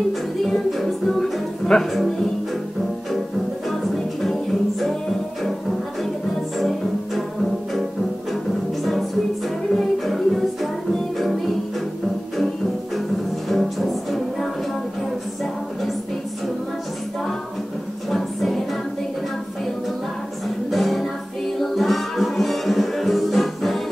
Huh.